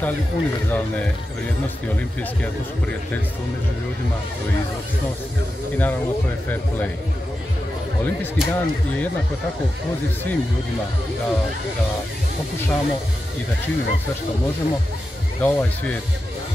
bi promovisali univerzalne vrijednosti olimpijske, a to su prijateljstvo među ljudima, to je izvrsnost i naravno to je fair play. Olimpijski dan je jednako tako poziv svim ljudima da, da pokušamo i da činimo sve što možemo da ovaj svijet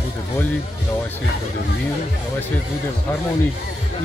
bude bolji, da ovaj svijet bude u miru, da ovaj svijet bude u harmoniji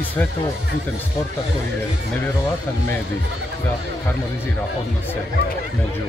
i sve to putem sporta koji je nevjerovatan medij da harmonizira odnose među,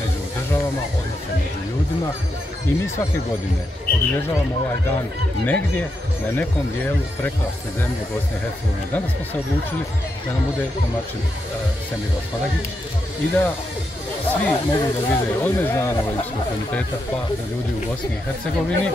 među državama, odnose među ljudima i mi svake godine obilježavamo ovaj dan negdje na nekom dijelu prekrasne zemlje Bosne i Hercegovine. Danas smo se odlučili da nam bude domaćin uh, Semir Osmanagić i da svi mogu da vide od Međunarodnog olimpijskog komiteta pa ljudi u Bosni i Hercegovini,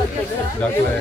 dakle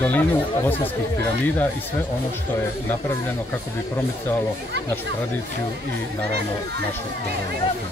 dolinu bosanskih piramida i sve ono što je napravljeno kako bi promicalo našu tradiciju i naravno našu državu Bosnu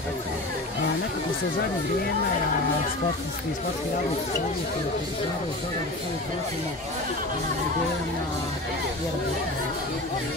i Nekako se u zadnje vrijeme sportisti i sportski radnici su uvijek pozicioniraju toga da su pratimo idejama vjerovatno.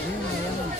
Živimo u jednom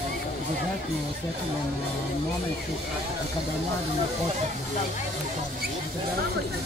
izuzetno osjetljivom momentu kada je mladima potrebno integracija.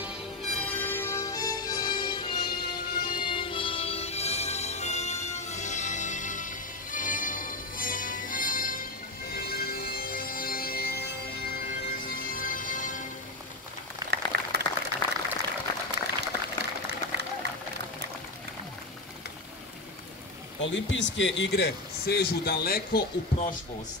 Olimpijske igre sežu daleko u prošlost.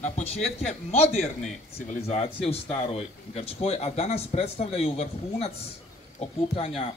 Na početke moderne civilizacije u staroj Grčkoj, a danas predstavljaju vrhunac okupljanja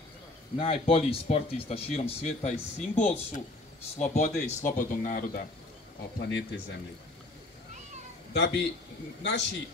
najboljih sportista širom svijeta i simbol su slobode i slobodnog naroda planete Zemlje. Da bi naši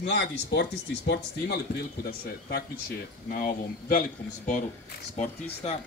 mladi sportisti i sportisti imali priliku da se takmiče na ovom velikom zboru sportista,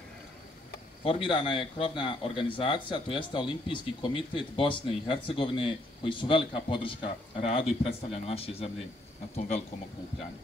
formirana je krovna organizacija, to jeste Olimpijski komitet Bosne i Hercegovine, koji su velika podrška radu i predstavljanju naše zemlje na tom velikom okupljanju.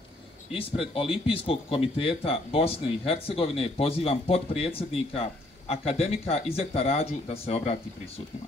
Ispred Olimpijskog komiteta Bosne i Hercegovine pozivam podpredsjednika akademika Izeta Rađu da se obrati prisutnima.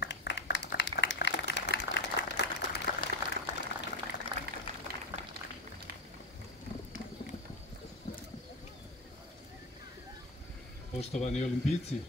Poštovani olimpijci,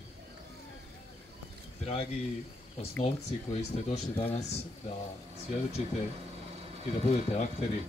dragi osnovci koji ste došli danas da svjedočite i da budete akteri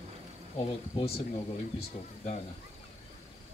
ovog posebnog olimpijskog dana.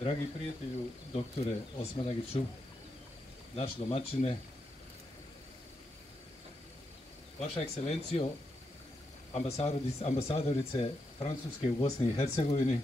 Dragi prijatelju, doktore Osmanagiću, naš domaćine, Vaša ekscelencijo, ambasadorice Francuske u Bosni i Hercegovini,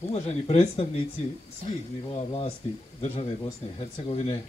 uvaženi predstavnici svih nivoa vlasti države Bosne i Hercegovine,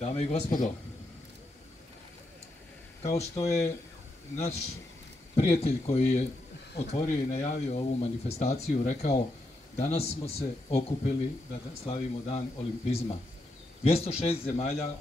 dame i gospodo, kao što je naš prijatelj koji je otvorio i najavio ovu manifestaciju rekao danas smo se okupili da slavimo dan olimpizma. 206 zemalja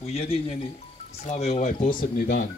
ujedinjeni slave ovaj posebni dan.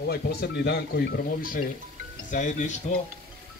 Ovaj posebni dan koji promoviše zajedništvo,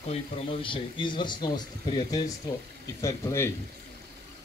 koji promoviše izvrsnost, prijateljstvo i fair play.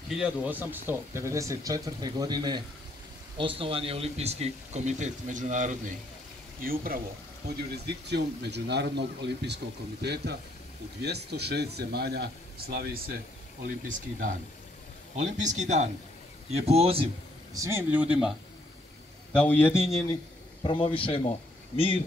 1894. godine osnovan je Olimpijski komitet međunarodni i upravo pod jurisdikcijom Međunarodnog olimpijskog komiteta u 206 zemalja slavi se Olimpijski dan. Olimpijski dan je poziv svim ljudima da ujedinjeni promovišemo mir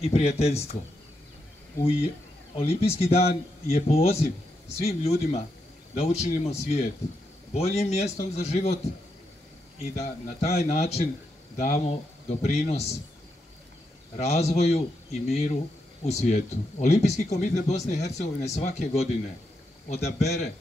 i prijateljstvo. U Olimpijski dan je poziv svim ljudima da učinimo svijet boljim mjestom za život i da na taj način damo doprinos razvoju i miru u svijetu. Olimpijski komitet Bosne i Hercegovine svake godine odabere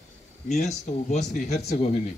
mjesto u Bosni i Hercegovini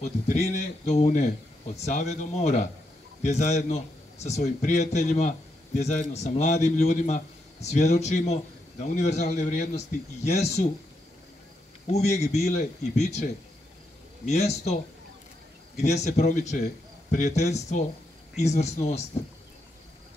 od Drine do Une, od Save do Mora, gdje zajedno sa svojim prijateljima, gdje zajedno sa mladim ljudima svjedočimo da univerzalne vrijednosti jesu uvijek bile i bit će mjesto gdje se promiče prijateljstvo, izvrsnost,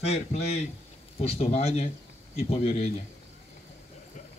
fair play, poštovanje i povjerenje.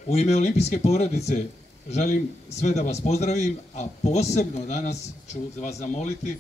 U ime olimpijske porodice želim sve da vas pozdravim, a posebno danas ću vas zamoliti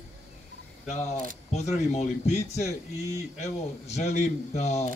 da pozdravimo olimpijce i evo želim da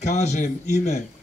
kažem ime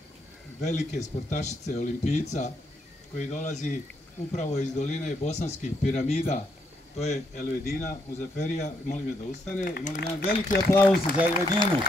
velike sportašice olimpijca koji dolazi upravo iz doline bosanskih piramida. To je Elvedina Muzaferija. Molim je da ustane i molim jedan veliki aplauz za Elvedinu.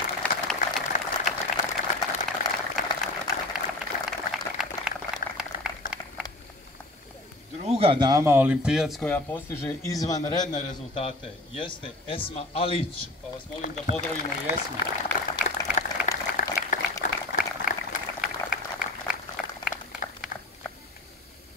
Druga dama olimpijac koja postiže izvanredne rezultate jeste Esma Alić. Pa vas molim da pozdravimo i.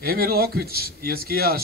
Emir Lokvić je skijaš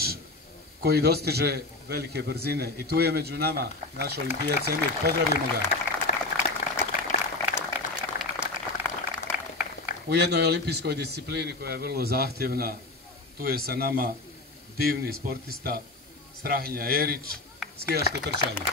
koji dostiže velike brzine i tu je među nama naš olimpijac Emir. Pozdravimo ga. U jednoj olimpijskoj disciplini koja je vrlo zahtjevna, tu je sa nama divni sportista Strahinja Erić, skijaško trčanje.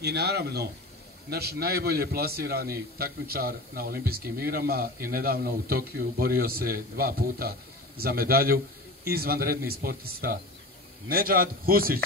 I naravno, naš najbolje plasirani takmičar na olimpijskim igrama i nedavno u Tokiju borio se dva puta za medalju izvanredni sportista Nedžad Husić.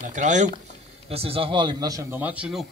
Na kraju da se zahvalim našem domaćinu.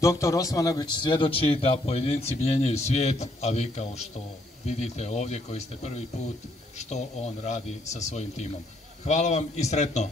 Doktor Osmanović svjedoči da pojedinci mijenjaju svijet, a vi kao što vidite ovdje koji ste prvi put što on radi sa svojim timom. Hvala vam i sretno.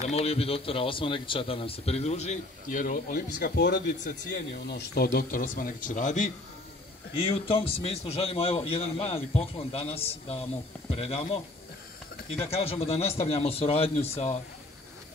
zamolio bi doktora Osmanagića da nam se pridruži, jer olimpijska porodica cijeni ono što doktor Osmanagić radi. I u tom smislu želimo evo jedan mali poklon danas da mu predamo i da kažemo da nastavljamo suradnju sa,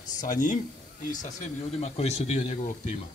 sa njim i sa svim ljudima koji su dio njegovog tima.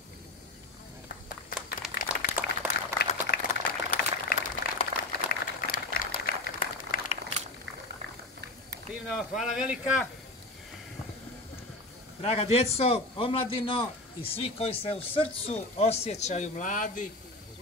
Hvala velika. Draga djeco, omladino i svi koji se u srcu osjećaju mladi,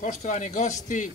poštovani gosti,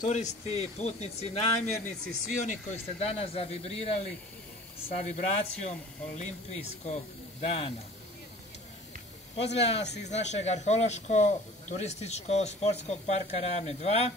turisti, putnici, namjernici, svi oni koji ste danas zavibrirali sa vibracijom olimpijskog dana. Pozdravljam vas iz našeg arheološko-turističko-sportskog parka Ravne 2,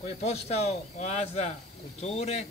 koji je postao oaza kulture,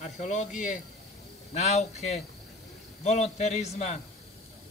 arheologije, nauke, volonterizma,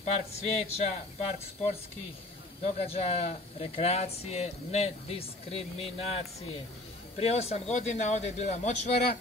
park cvijeća, park sportskih događaja, rekreacije, nediskriminacije. Prije osam godina ovdje je bila močvara,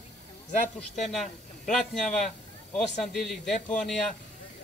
zapuštena, platnjava, osam divljih deponija.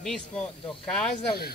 Mi smo dokazali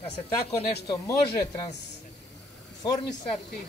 da se tako nešto može transformisati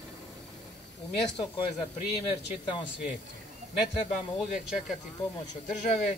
u mjesto koje je za primjer čitavom svijetu. Ne trebamo uvijek čekati pomoć od države,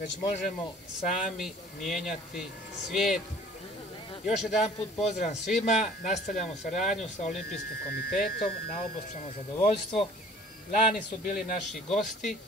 već možemo sami mijenjati svijet. Još jedan put pozdrav svima, nastavljamo saradnju sa Olimpijskim komitetom na obostrano zadovoljstvo. Lani su bili naši gosti,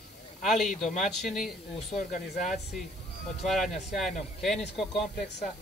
ali i domaćini u suorganizaciji otvaranja sjajnog teniskog kompleksa.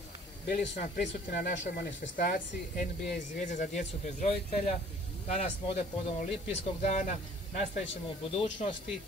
Bili su nam prisutni na našoj manifestaciji NBA zvijezde za djecu bez roditelja. Danas smo ovdje podom Olimpijskog dana, nastavit ćemo u budućnosti.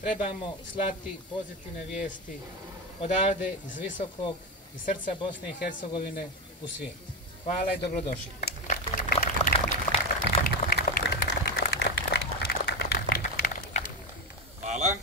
Trebamo slati pozitivne vijesti odavde iz visokog i srca Bosne i Hercegovine u svijet. Hvala i dobrodošli. Hvala.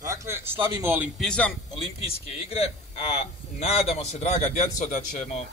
Dakle, slavimo olimpizam, olimpijske igre, a nadamo se, draga djeco, da ćemo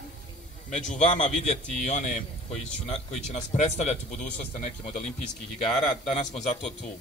među vama vidjeti i one koji, koji će nas predstavljati u budućnosti nekim od olimpijskih igara. Danas smo zato tu.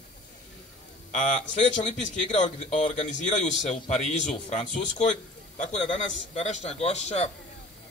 A sljedeće olimpijske igre organiziraju se u Parizu, u Francuskoj, tako da danas današnja gošća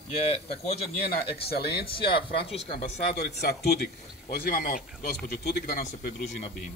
je također njena ekscelencija, francuska ambasadorica Tudik. Pozivamo gospođu Tudik da nam se pridruži na binu.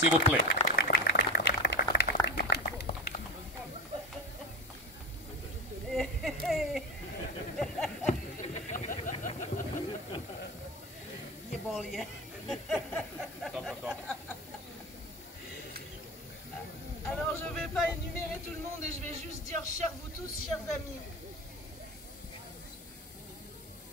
S'il vous plaît.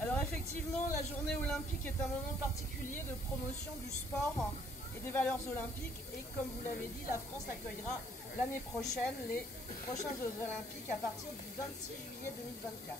Alors effectivement, la journée olympique est un moment particulier de promotion du sport et des valeurs olympiques. Et comme vous l'avez dit, la France accueillera l'année prochaine les prochains Jeux olympiques à partir du 26 juillet 2024.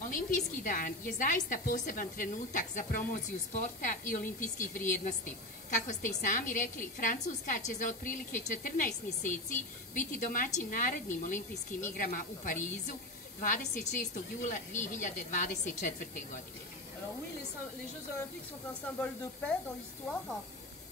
Olimpijski dan je zaista poseban trenutak za promociju sporta i olimpijskih vrijednosti. Kako ste i sami rekli, Francuska će za otprilike 14 mjeseci biti domaćin narednim olimpijskim igrama u Parizu 26. jula 2024. godine. Alors oui, les, les Jeux olympiques sont un symbole de paix dans l'histoire.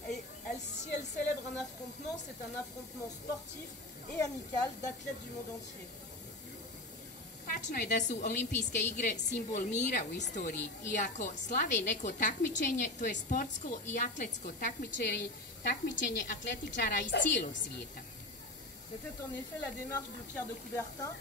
Et elle, si elle célèbre un affrontement, c'est un affrontement sportif et amical d'athlètes du monde entier. Tačno je da su olimpijske igre simbol mira u istoriji. Iako slave neko takmičenje, to je sportsko i atletsko takmičenje, takmičenje atletičara iz cijelog svijeta. C'était en effet la démarche de Pierre de Coubertin,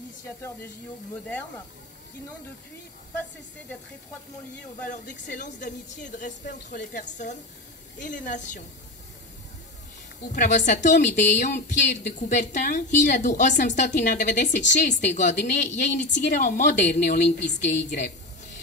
initiateur des JO modernes, qui n'ont depuis pas cessé d'être étroitement liés aux valeurs d'excellence, d'amitié et de respect entre les personnes et les nations. Upravo sa tom idejom Pierre de Coubertin 1896. godine je inicirao moderne olimpijske igre.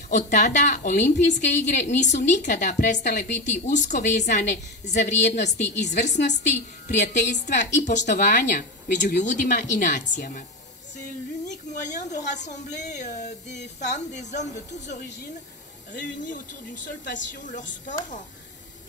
Od tada olimpijske igre nisu nikada prestale biti usko vezane za vrijednosti izvrsnosti, prijateljstva i poštovanja među ljudima i nacijama. C'est l'unique moyen de rassembler euh, des femmes, des hommes de toutes origines réunis autour d'une seule passion, leur sport.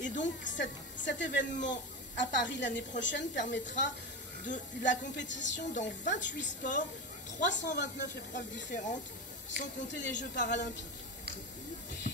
Et donc cet, événement à Paris l'année prochaine permettra de la compétition dans 28 sports, 329 épreuves différentes, sans compter les Jeux paralympiques.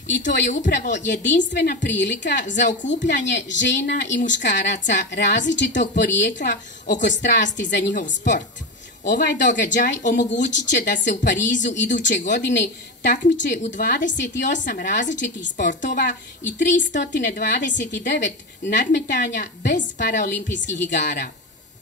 I to je upravo jedinstvena prilika za okupljanje žena i muškaraca različitog porijekla oko strasti za njihov sport. Ovaj događaj omogućit će da se u Parizu iduće godine takmiče u 28 različitih sportova i 329 nadmetanja bez paraolimpijskih igara.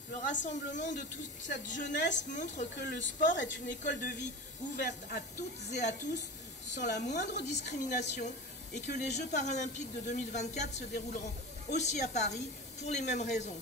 Le rassemblement de toute cette jeunesse montre que le sport est une école de vie ouverte à toutes et à tous sans la moindre discrimination et que les Jeux paralympiques de 2024 se dérouleront aussi à Paris pour les mêmes raisons.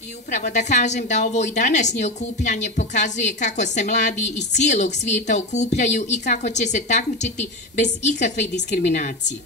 I upravo da kažem da ovo i današnje okupljanje pokazuje kako se mladi iz cijelog svijeta okupljaju i kako će se takmičiti bez ikakve diskriminacije.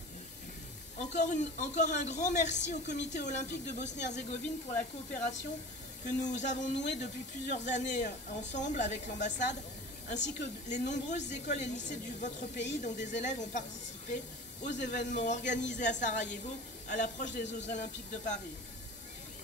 Encore, une- encore un grand merci au Comité olympique de Bosnie-Herzégovine pour la coopération que nous avons nouée depuis plusieurs années ensemble avec l'ambassade, ainsi que les nombreuses écoles et lycées de votre pays dont des élèves ont participé aux événements organisés à Sarajevo à l'approche des Jeux olympiques de Paris.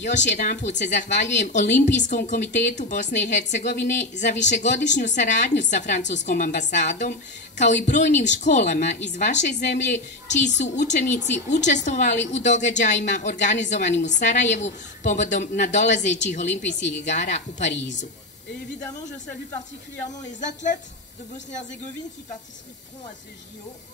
Još jedan put se zahvaljujem Olimpijskom komitetu Bosne i Hercegovine za višegodišnju saradnju sa francuskom ambasadom, kao i brojnim školama iz vaše zemlje, čiji su učenici učestvovali u događajima organizovanim u Sarajevu povodom nadolazećih olimpijskih igara u Parizu. Et je salue particulièrement les athlètes de Bosnie-Herzégovine qui participeront à ces JO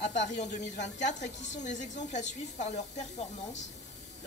à Paris en 2024 et qui sont des exemples à suivre par leurs performances,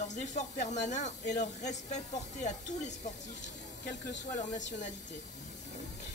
leurs efforts permanents et leur respect porté à tous les sportifs, quelle que soit leur nationalité.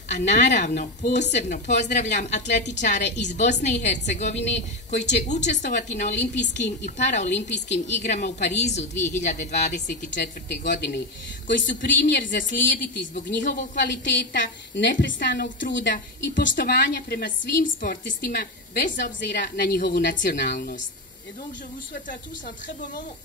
A naravno, posebno pozdravljam atletičare iz Bosne i Hercegovine koji će učestvovati na olimpijskim i paraolimpijskim igrama u Parizu 2024. godine, koji su primjer za slijediti zbog njihovog kvaliteta, neprestanog truda i poštovanja prema svim sportistima bez obzira na njihovu nacionalnost. Et donc, je vous souhaite à tous un très beau moment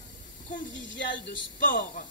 convivial de sport.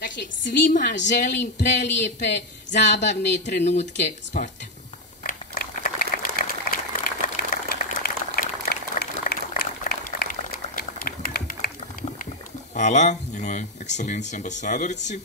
Dakle, svima želim prelijepe, zabavne trenutke sporta. Hvala njenoj ekscelenciji ambasadorici.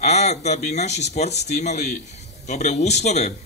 A da bi naši sportisti imali dobre uslove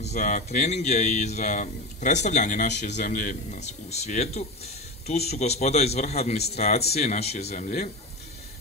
za treninge i za predstavljanje naše zemlje u svijetu, tu su gospoda iz vrha administracije naše zemlje.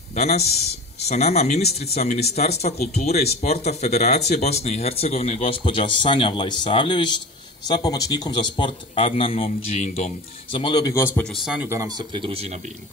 Danas sa nama ministrica Ministarstva kulture i sporta Federacije Bosne i Hercegovine, gospođa Sanja Vlajsavljević, sa pomoćnikom za sport Adnanom Đindom. Zamolio bih gospođu Sanju da nam se pridruži na binu.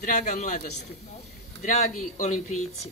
Draga mladosti, dragi olimpijci,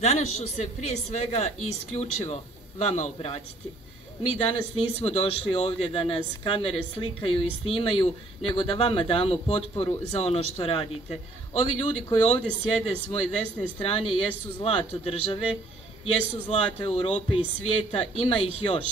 danas ću se prije svega i isključivo vama obratiti. Mi danas nismo došli ovdje da nas kamere slikaju i snimaju, nego da vama damo potporu za ono što radite. Ovi ljudi koji ovdje sjede s moje desne strane jesu zlato države, jesu zlato Europe i svijeta, ima ih još.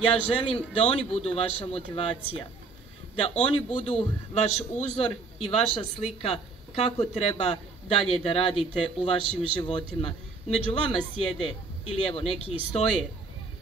Ja želim da oni budu vaša motivacija, da oni budu vaš uzor i vaša slika kako treba dalje da radite u vašim životima. Među vama sjede, ili evo neki i stoje,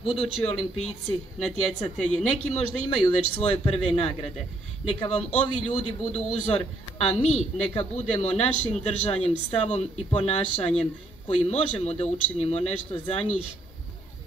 budući olimpijci, natjecatelji, neki možda imaju već svoje prve nagrade. Neka vam ovi ljudi budu uzor, a mi neka budemo našim držanjem, stavom i ponašanjem koji možemo da učinimo nešto za njih,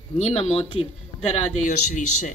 njima motiv da rade još više.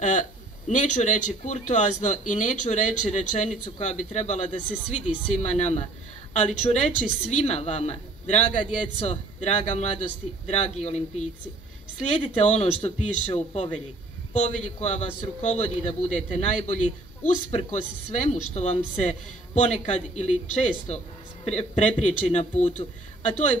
E, neću reći kurtoazno i neću reći rečenicu koja bi trebala da se svidi svima nama, ali ću reći svima vama, draga djeco, draga mladosti, dragi olimpijci, slijedite ono što piše u povelji, povelji koja vas rukovodi da budete najbolji, usprkos svemu što vam se ponekad ili često pre- prepriječi na putu, a to je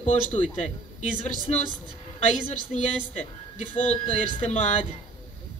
poštujte izvrsnost, a izvrsni jeste defaultno jer ste mladi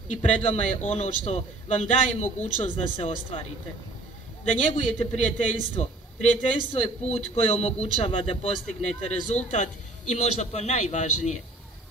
i pred vama je ono što vam daje mogućnost da se ostvarite. Da njegujete prijateljstvo. Prijateljstvo je put koji omogućava da postignete rezultat i možda pa najvažnije,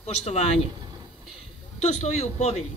poštovanje. To stoji u povelji,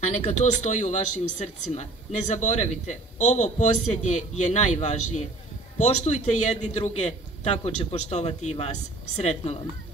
a neka to stoji u vašim srcima. Ne zaboravite, ovo posljednje je najvažnije. Poštujte jedni druge, tako će poštovati i vas. Sretno vam.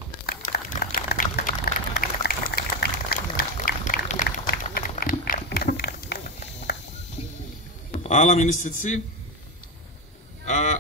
Hvala ministrici.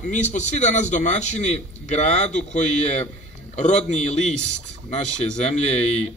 Mi smo svi danas domaćini gradu koji je rodni list naše zemlje i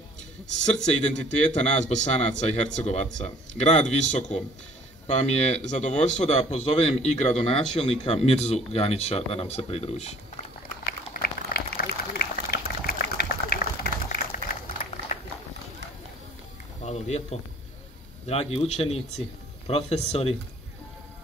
srce identiteta nas bosanaca i hercegovaca. Grad Visoko. Pa mi je zadovoljstvo da pozovem i gradonačelnika Mirzu Ganića da nam se pridruži. Hvala lijepo. Dragi učenici, profesori,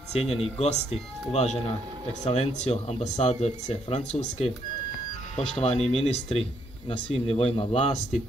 cijenjeni gosti, uvažena ekscelencijo, ambasadorce Francuske, poštovani ministri na svim nivoima vlasti,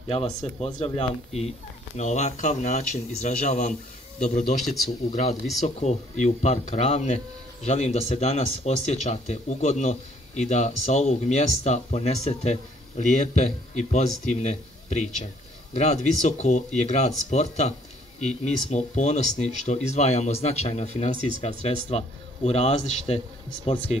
ja vas sve pozdravljam i na ovakav način izražavam dobrodošlicu u grad Visoko i u park Ravne. Želim da se danas osjećate ugodno i da sa ovog mjesta ponesete lijepe i pozitivne priče. Grad Visoko je grad sporta i mi smo ponosni što izdvajamo značajna financijska sredstva u različite sportske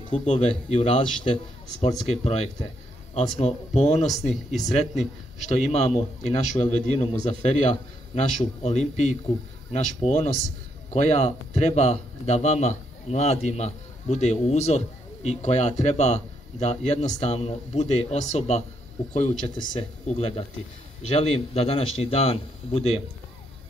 klubove i u različite sportske projekte. Ali smo ponosni i sretni što imamo i našu Elvedinu Muzaferija, našu Olimpijku, naš ponos, koja treba da vama, mladima, bude uzor i koja treba da jednostavno bude osoba u koju ćete se ugledati. Želim da današnji dan bude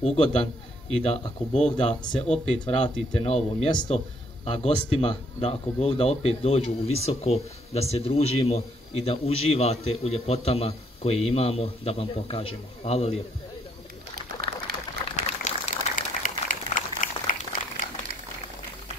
ugodan i da ako Bog da se opet vratite na ovo mjesto, a gostima da ako Bog da opet dođu u visoko, da se družimo i da uživate u ljepotama koje imamo da vam pokažemo. Hvala lijepo.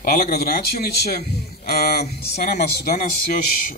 Hvala gradonačelniče. Sa nama su danas još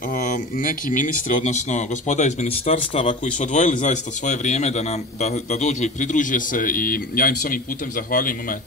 neki ministri, odnosno gospoda iz ministarstava koji su odvojili zaista svoje vrijeme da, nam, da, da dođu i pridruže se i ja im s ovim putem zahvaljujem ime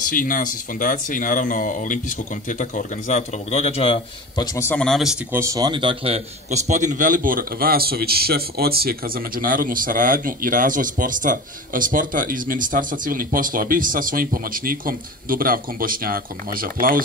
svih nas iz fondacije i naravno Olimpijskog komiteta kao organizator ovog događaja, pa ćemo samo navesti ko su oni. Dakle, gospodin Velibor Vasović, šef odsjeka za međunarodnu saradnju i razvoj sporta, sporta iz Ministarstva civilnih poslova BIH sa svojim pomoćnikom Dubravkom Bošnjakom. Može aplauz.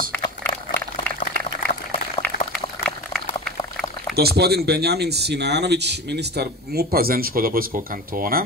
Gospodin Benjamin Sinanović, ministar MUPA Zeničko-Dobojskog kantona.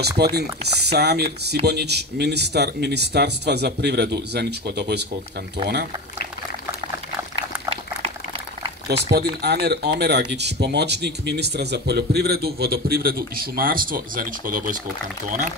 Gospodin Samir Sibonjić, ministar Ministarstva za privredu Zeničko-Dobojskog kantona. Gospodin Aner Omeragić, pomoćnik ministra za poljoprivredu, vodoprivredu i šumarstvo Zeničko-Dobojskog kantona.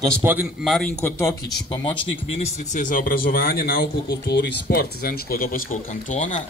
Gospodin Marinko Tokić, pomoćnik ministrice za obrazovanje, nauku, kulturu i sport Zeničko-Dobojskog kantona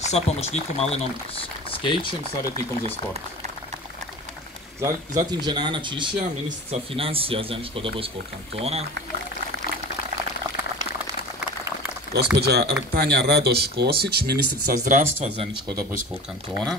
sa pomoćnikom Alenom Skejićem, savjetnikom za sport. Zatim Dženana Čišija, ministrica financija Zeničko-Dobojskog kantona. Gospođa Tanja Radoš Kosić, ministrica zdravstva Zeničko-Dobojskog kantona.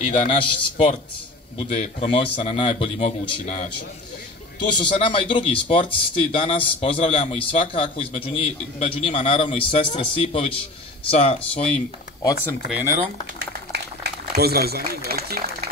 I, da naš sport bude promovisan na najbolji mogući način. Tu su sa nama i drugi sportisti, danas pozdravljamo i svakako, između među njima naravno i sestre Sipović sa svojim ocem trenerom. Pozdrav za njih, veliki.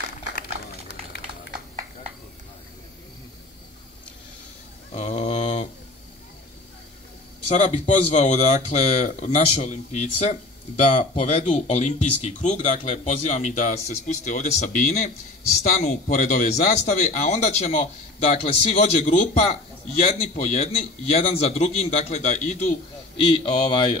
sada bih pozvao dakle naše olimpijce da povedu olimpijski krug, dakle pozivam ih da se spuste ovdje sa bine, stanu pored ove zastave, a onda ćemo, dakle, svi vođe grupa, jedni po jedni, jedan za drugim, dakle, da idu i ovaj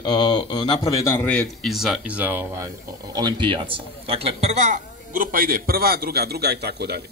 naprave jedan red iza, iza ovaj olimpijaca. Dakle, prva grupa ide prva, druga, druga i tako dalje.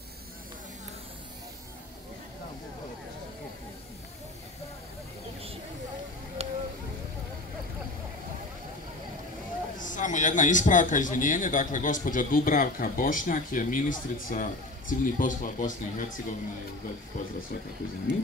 Samo jedna ispravka, izvinjenje, dakle, gospođa Dubravka Bošnjak je ministrica civilnih poslova Bosne i Hercegovine, veliki pozdrav svakako za.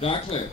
Dakle,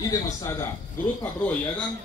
idemo sada. Grupa broj 1,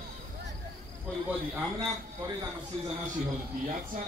koju vodi Amna, poredamo se iza naših olimpijaca.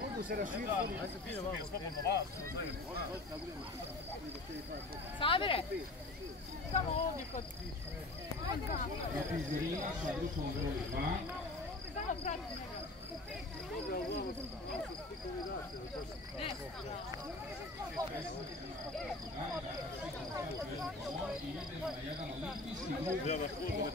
Mogu se Samire! Samo ovdje kod... Sa grupom broj 2. Tako,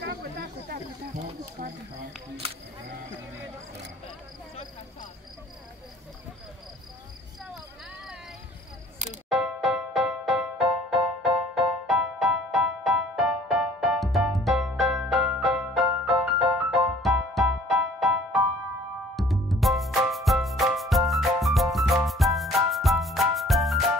tako, tako, tako, tako.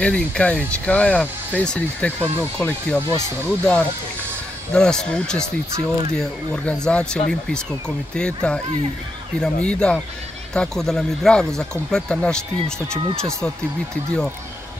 Edin Kajević Kaja, predsjednik Tekvando kolektiva Bosna Rudar. Danas smo učesnici ovdje u organizaciji Olimpijskog komiteta i piramida, tako da nam je drago za kompletan naš tim što ćemo učestvovati i biti dio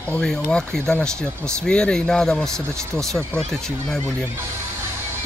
ove ovakve današnje atmosfere i nadamo se da će to sve proteći u najboljem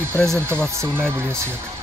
i prezentovati se u najboljem svijetu.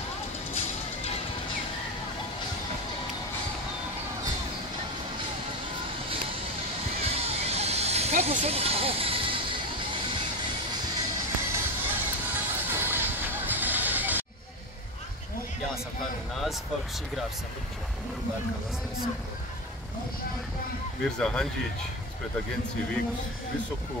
Ispred agencije Vikus Visoku.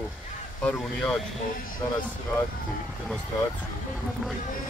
Harun i ja ćemo danas raditi demonstraciju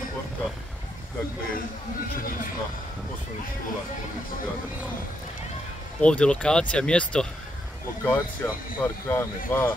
sporta, dakle, učenicima osnovnih škola područja grada. Ovdje lokacija, mjesto? Lokacija, Park Rame 2,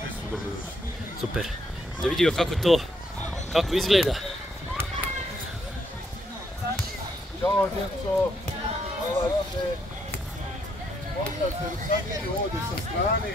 svi su dobrodošli. Super. Da vidio kako to, kako izgleda. Ćao djeco, hvala se. Se rukavice ovdje sa strane.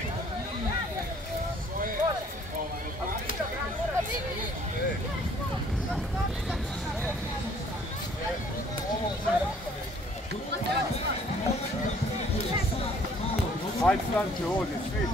Stanite ovdje, svi.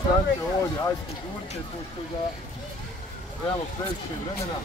Stanite ovdje, hajde požurite, pošto da nemamo previše vremena.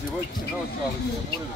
Djevojčice naočale se moraju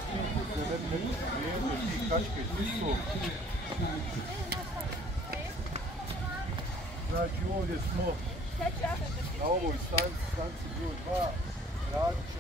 je ne bi vrijeme, ti kačke čisto. Znači ovdje smo na ovoj stanci, stanci broj 2, radit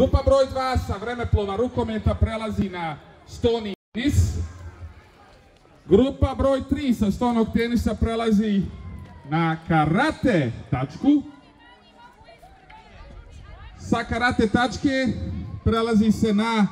Grupa broj 2 sa vremeplova rukometa prelazi na stoni tenis. Grupa broj 3 sa stonog tenisa prelazi na karate tačku. Sa karate tačke prelazi se na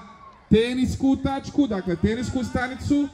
tenisku tačku, dakle tenisku stanicu.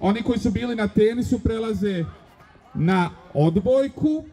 Oni koji su bili na tenisu prelaze na odbojku.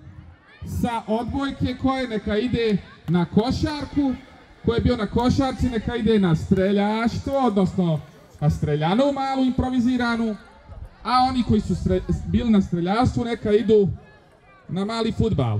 Sa odbojke koje neka ide na košarku. Ko je bio na košarci neka ide na streljaštvo, odnosno na streljanu malu improviziranu. A oni koji su bili na streljaštvu neka idu na mali futbal.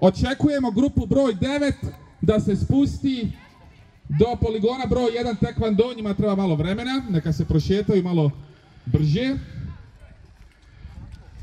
Očekujemo grupu broj 9 da se spusti do poligona broj 1 tekvando, njima treba malo vremena, neka se prošetaju malo brže.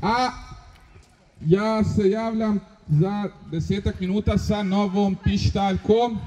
A ja se javljam za desetak minuta sa novom pištaljkom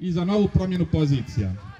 i za novu promjenu pozicija.